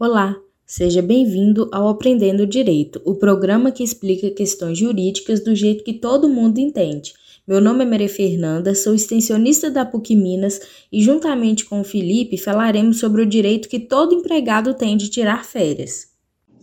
Olá, seja bem-vindo ao Aprendendo Direito, o programa que explica questões jurídicas do jeito que todo mundo entende. Meu nome é Maria Fernanda, sou extensionista da PUC Minas e, juntamente com o Felipe, falaremos sobre o direito que todo empregado tem de tirar férias.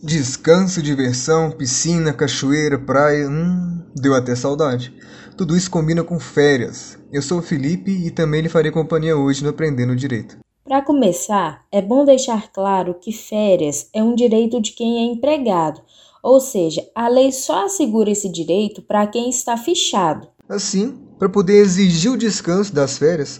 Descanso, diversão, piscina, cachoeira, praia, hum, deu até saudade. Tudo isso combina com férias. Eu sou o Felipe e também lhe farei companhia hoje no Aprendendo Direito. Para começar, é bom deixar claro que férias é um direito de quem é empregado, ou seja, a lei só assegura esse direito para quem está fichado. Assim, para poder exigir o descanso das férias,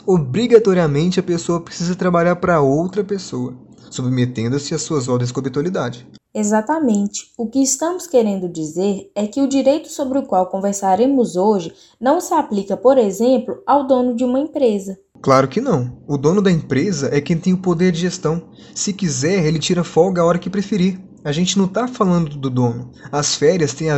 obrigatoriamente a pessoa precisa trabalhar para outra pessoa, submetendo-se às suas ordens com habitualidade. Exatamente. O que estamos querendo dizer é que o direito sobre o qual conversaremos hoje não se aplica, por exemplo, ao dono de uma empresa. Claro que não. O dono da empresa é quem tem o poder de gestão. Se quiser, ele tira folga a hora que preferir. A gente não está falando do dono. As férias têm a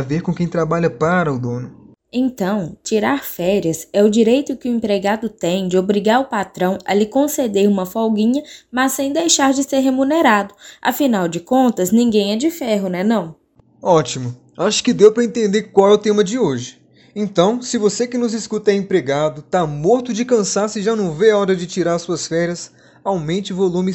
ver com quem trabalha para o dono. Então, tirar férias é o direito que o empregado tem de obrigar o patrão a lhe conceder uma folguinha, mas sem deixar de ser remunerado. Afinal de contas, ninguém é de ferro, né não? Ótimo. Acho que deu para entender qual é o tema de hoje. Então, se você que nos escuta é empregado, tá morto de cansaço e já não vê a hora de tirar suas férias, aumente o volume e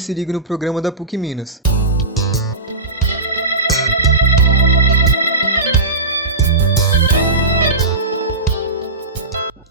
se ligue no programa da PUC Minas.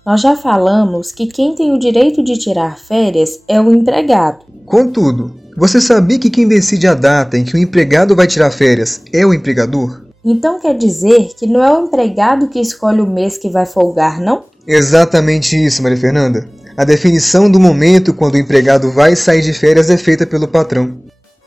Nós já falamos que quem tem o direito de tirar férias é o empregado. Contudo, você sabia que quem decide a data em que o empregado vai tirar férias é o empregador? Então quer dizer que não é o empregado que escolhe o mês que vai folgar, não? Exatamente isso, Maria Fernanda. A definição do momento quando o empregado vai sair de férias é feita pelo patrão.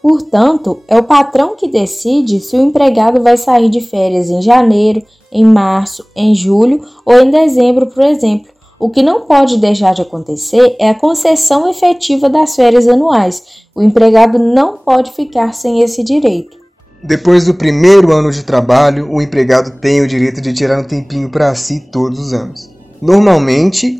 Portanto, é o patrão que decide se o empregado vai sair de férias em janeiro, em março, em julho ou em dezembro, por exemplo. O que não pode deixar de acontecer é a concessão efetiva das férias anuais. O empregado não pode ficar sem esse direito. Depois do primeiro ano de trabalho, o empregado tem o direito de tirar um tempinho para si todos os anos. Normalmente,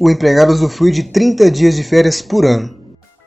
o empregado usufrui de 30 dias de férias por ano.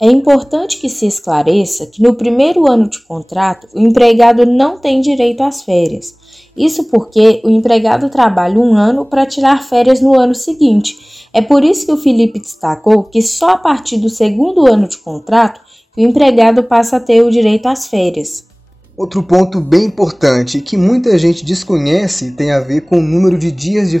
É importante que se esclareça que no primeiro ano de contrato, o empregado não tem direito às férias. Isso porque o empregado trabalha um ano para tirar férias no ano seguinte. É por isso que o Felipe destacou que só a partir do segundo ano de contrato o empregado passa a ter o direito às férias. Outro ponto bem importante que muita gente desconhece tem a ver com o número de dias de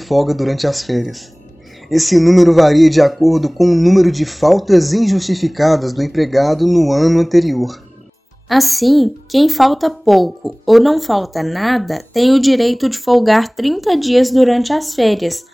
folga durante as férias. Esse número varia de acordo com o número de faltas injustificadas do empregado no ano anterior. Assim, quem falta pouco ou não falta nada tem o direito de folgar 30 dias durante as férias.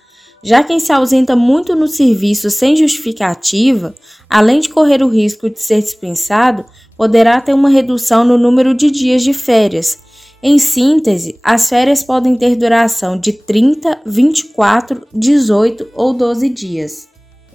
Já quem se ausenta muito no serviço sem justificativa, além de correr o risco de ser dispensado, poderá ter uma redução no número de dias de férias. Em síntese, as férias podem ter duração de 30, 24, 18 ou 12 dias.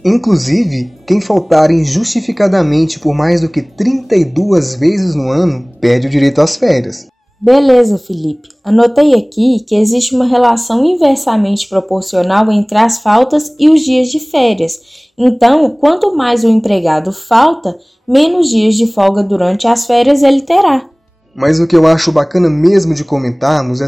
Inclusive, quem faltar injustificadamente por mais do que 32 vezes no ano perde o direito às férias. Beleza, Felipe. Anotei aqui que existe uma relação inversamente proporcional entre as faltas e os dias de férias. Então, quanto mais o empregado falta, menos dias de folga durante as férias ele terá. Mas o que eu acho bacana mesmo de comentarmos é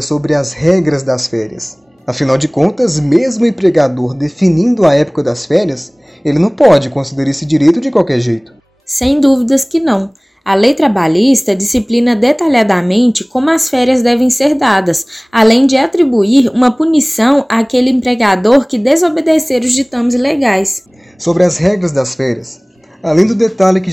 sobre as regras das férias. Afinal de contas, mesmo o empregador definindo a época das férias, ele não pode considerar esse direito de qualquer jeito. Sem dúvidas que não. A lei trabalhista disciplina detalhadamente como as férias devem ser dadas, além de atribuir uma punição àquele empregador que desobedecer os ditames legais. Sobre as regras das férias, além do detalhe que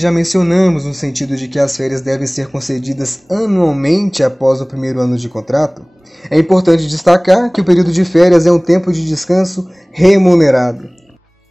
já mencionamos no sentido de que as férias devem ser concedidas anualmente após o primeiro ano de contrato, é importante destacar que o período de férias é um tempo de descanso remunerado.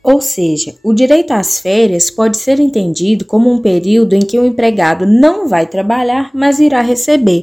Ou seja, o direito às férias pode ser entendido como um período em que o empregado não vai trabalhar, mas irá receber.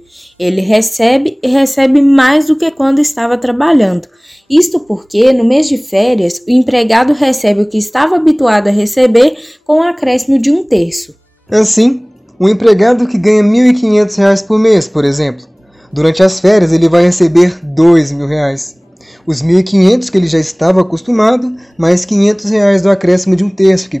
Ele recebe e recebe mais do que quando estava trabalhando. Isto porque, no mês de férias, o empregado recebe o que estava habituado a receber com um acréscimo de um terço. Assim, um empregado que ganha R$ 1.500 por mês, por exemplo, durante as férias ele vai receber R$ 2.000 os 1.500 que ele já estava acostumado, mais 500 reais do acréscimo de um terço que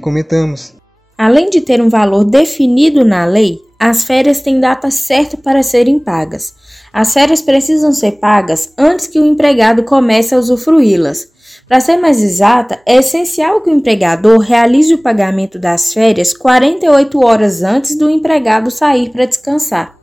comentamos. Além de ter um valor definido na lei, as férias têm data certa para serem pagas. As férias precisam ser pagas antes que o empregado comece a usufruí-las. Para ser mais exata, é essencial que o empregador realize o pagamento das férias 48 horas antes do empregado sair para descansar.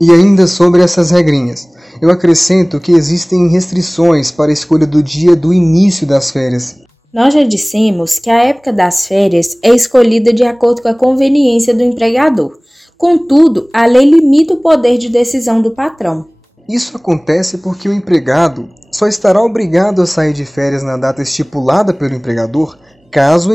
E ainda sobre essas regrinhas, eu acrescento que existem restrições para a escolha do dia do início das férias. Nós já dissemos que a época das férias é escolhida de acordo com a conveniência do empregador. Contudo, a lei limita o poder de decisão do patrão. Isso acontece porque o empregado só estará obrigado a sair de férias na data estipulada pelo empregador caso o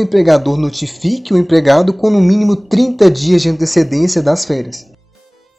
empregador notifique o empregado com no mínimo 30 dias de antecedência das férias.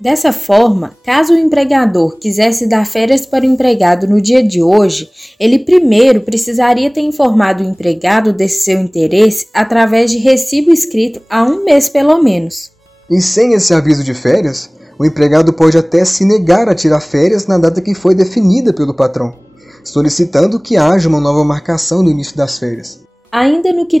Dessa forma, caso o empregador quisesse dar férias para o empregado no dia de hoje, ele primeiro precisaria ter informado o empregado desse seu interesse através de recibo escrito há um mês pelo menos. E sem esse aviso de férias, o empregado pode até se negar a tirar férias na data que foi definida pelo patrão, solicitando que haja uma nova marcação no início das férias. Ainda no que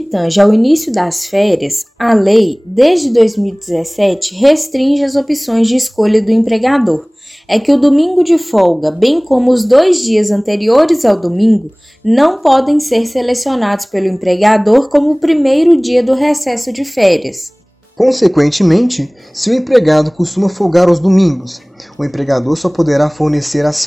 tange ao início das férias, a lei, desde 2017, restringe as opções de escolha do empregador. É que o domingo de folga, bem como os dois dias anteriores ao domingo, não podem ser selecionados pelo empregador como o primeiro dia do recesso de férias. Consequentemente, se o empregado costuma folgar aos domingos, o empregador só poderá fornecer as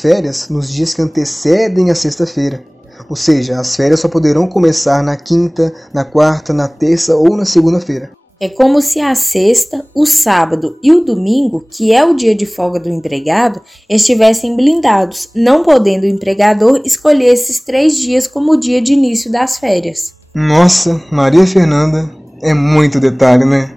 férias nos dias que antecedem a sexta-feira. Ou seja, as férias só poderão começar na quinta, na quarta, na terça ou na segunda-feira. É como se a sexta, o sábado e o domingo, que é o dia de folga do empregado, estivessem blindados, não podendo o empregador escolher esses três dias como o dia de início das férias. Nossa, Maria Fernanda, é muito detalhe, né?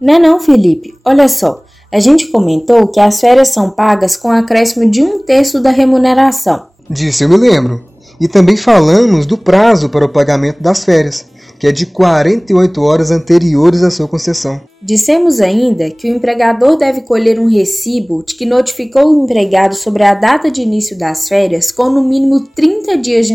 Não é não, Felipe. Olha só, a gente comentou que as férias são pagas com acréscimo de um terço da remuneração. Disso eu me lembro. E também falamos do prazo para o pagamento das férias, que é de 48 horas anteriores à sua concessão. Dissemos ainda que o empregador deve colher um recibo de que notificou o empregado sobre a data de início das férias com no mínimo 30 dias de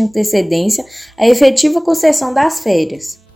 antecedência à efetiva concessão das férias.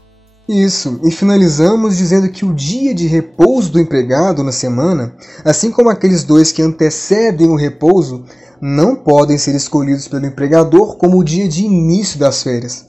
Isso, e finalizamos dizendo que o dia de repouso do empregado na semana, assim como aqueles dois que antecedem o repouso, não podem ser escolhidos pelo empregador como o dia de início das férias.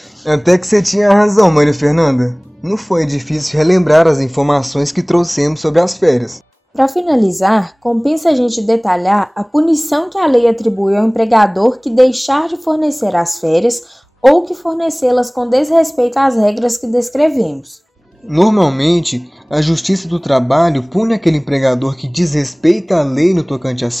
Até que você tinha razão, Maria Fernanda. Não foi difícil relembrar as informações que trouxemos sobre as férias. Para finalizar, compensa a gente detalhar a punição que a lei atribui ao empregador que deixar de fornecer as férias ou que fornecê-las com desrespeito às regras que descrevemos. Normalmente, a Justiça do Trabalho pune aquele empregador que desrespeita a lei no tocante às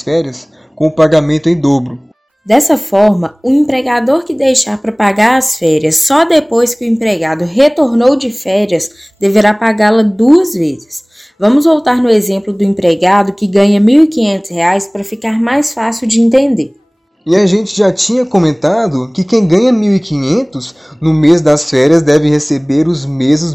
férias com o pagamento em dobro. Dessa forma, o empregador que deixar para pagar as férias só depois que o empregado retornou de férias deverá pagá-la duas vezes. Vamos voltar no exemplo do empregado que ganha R$ 1.500 para ficar mais fácil de entender. E a gente já tinha comentado que quem ganha 1.500 no mês das férias deve receber os mesmos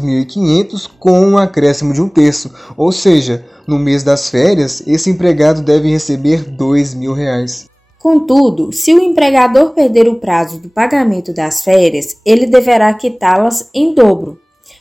1.500 com um acréscimo de um terço, ou seja, no mês das férias esse empregado deve receber R$ 2.000. Contudo, se o empregador perder o prazo do pagamento das férias, ele deverá quitá-las em dobro,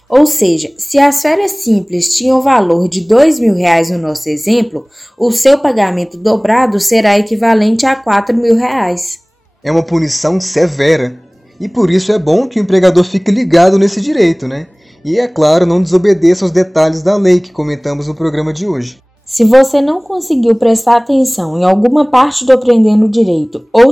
ou seja, se as férias simples tinham valor de R$ mil reais no nosso exemplo, o seu pagamento dobrado será equivalente a R$ mil reais. É uma punição severa. E por isso é bom que o empregador fique ligado nesse direito, né? E é claro, não desobedeça os detalhes da lei que comentamos no programa de hoje. Se você não conseguiu prestar atenção em alguma parte do Aprendendo Direito ou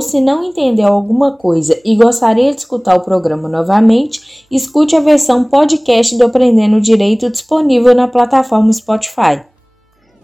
se não entendeu alguma coisa e gostaria de escutar o programa novamente, escute a versão podcast do Aprendendo Direito disponível na plataforma Spotify.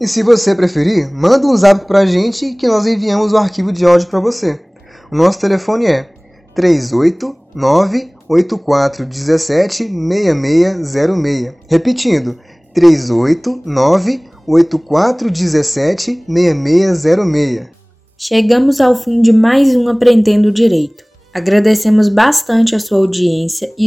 E se você preferir, manda um zap pra gente que nós enviamos o arquivo de áudio para você. O nosso telefone é 389 8417 6606. Repetindo, 389 8417 6606. Chegamos ao fim de mais um Aprendendo Direito. Agradecemos bastante a sua audiência e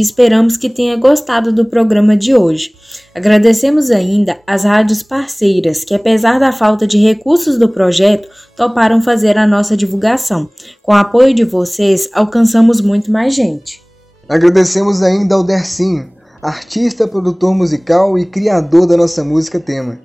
esperamos que tenha gostado do programa de hoje. Agradecemos ainda as rádios parceiras que, apesar da falta de recursos do projeto, toparam fazer a nossa divulgação. Com o apoio de vocês, alcançamos muito mais gente. Agradecemos ainda ao Dercinho, artista, produtor musical e criador da nossa música tema.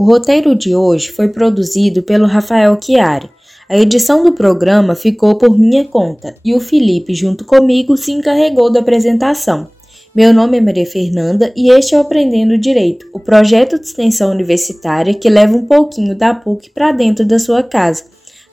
O roteiro de hoje foi produzido pelo Rafael Chiari. A edição do programa ficou por minha conta e o Felipe, junto comigo, se encarregou da apresentação. Meu nome é Maria Fernanda e este é o Aprendendo Direito, o projeto de extensão universitária que leva um pouquinho da PUC para dentro da sua casa.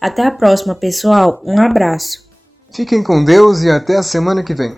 Até a próxima, pessoal. Um abraço. Fiquem com Deus e até a semana que vem.